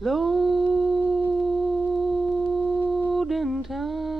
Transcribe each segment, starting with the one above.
loading time.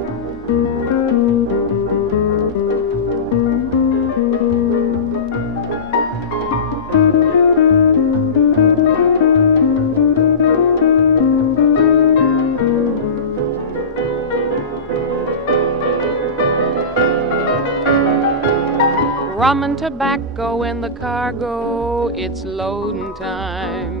Rum and tobacco in the cargo, it's loading time.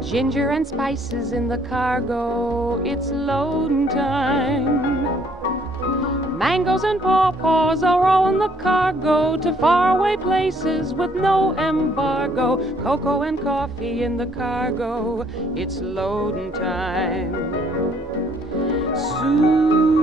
Ginger and spices in the cargo, it's loading time. Mangoes and pawpaws are all in the cargo to faraway places with no embargo. Cocoa and coffee in the cargo, it's loading time. Soon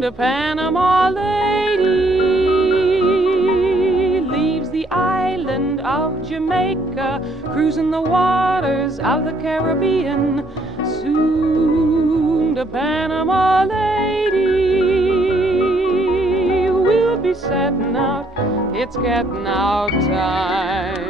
the Panama lady Jamaica, cruising the waters of the Caribbean. Soon the Panama lady will be setting out. It's getting out time.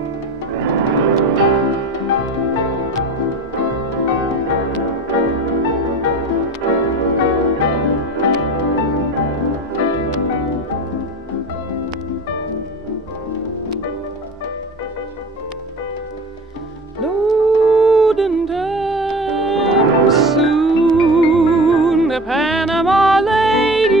Panama lady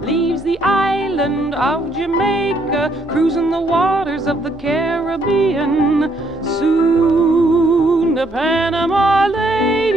leaves the island of Jamaica, cruising the waters of the Caribbean. Soon the Panama lady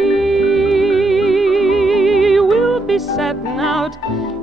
will be setting out.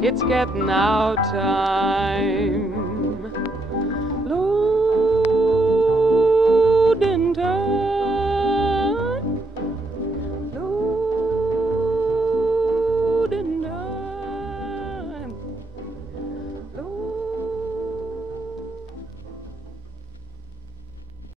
It's getting out time.